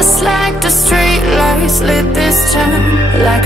Just like the streetlights lit this town like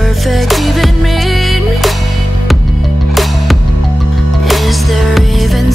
perfect even mean? Is there even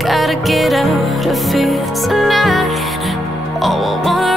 Gotta get out of here tonight. Oh, I wanna.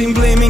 Own. No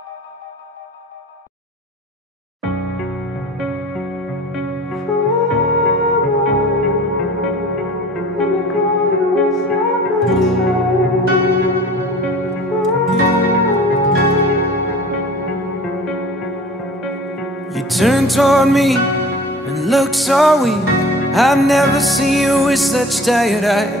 stay at.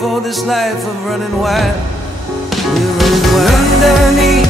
for this life of running wild. We're running wild. Underneath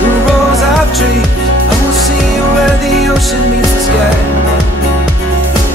the rows of trees, I will see you where the ocean meets the sky.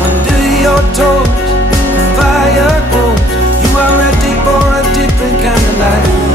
Under your toes, the fire grows. You are ready for a different kind of life.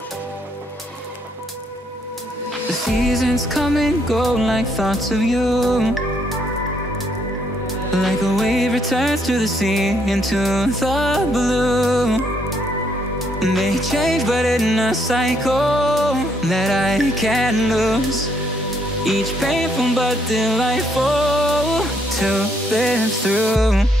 Each painful but delightful to live through.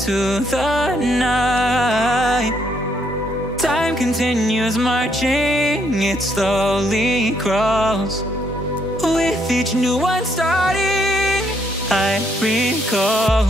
into the night. Time continues marching, it slowly crawls. With each new one starting, I recall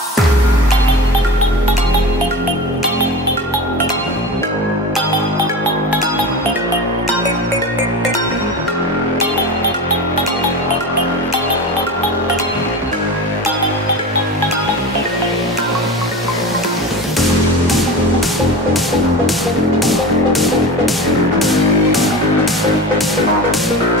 Hey!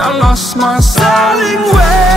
I lost my styling way.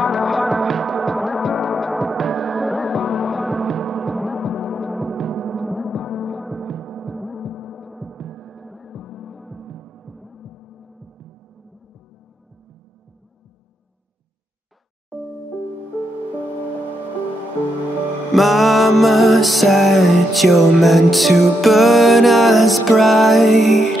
your side You're meant to burn as bright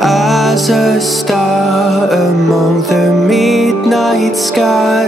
As a star among the midnight sky.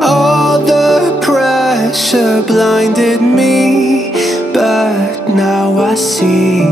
All the pressure blinded me But now I see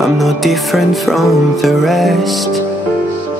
I'm not different from the rest.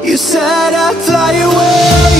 You said I'd fly away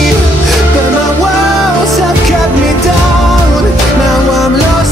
But my walls have kept me down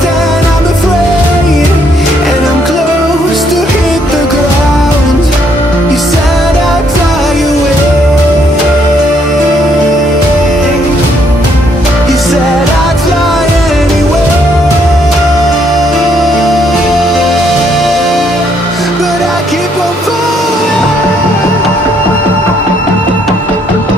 stand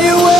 fly away,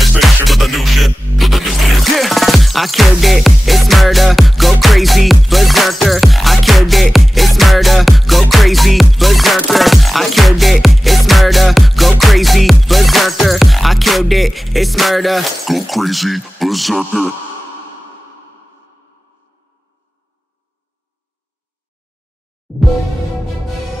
you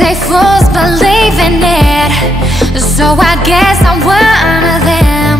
say fools believe in it. So I guess I'm one of them.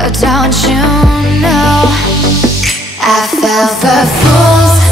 Oh, don't you know? I fell for fools.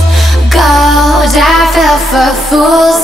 Gold I fell for fools.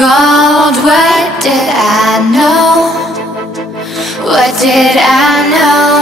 Gold What did I know? What did I know?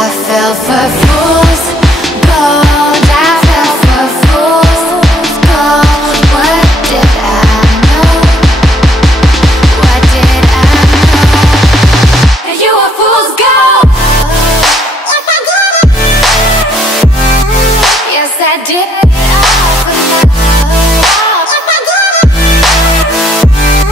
I fell for fools.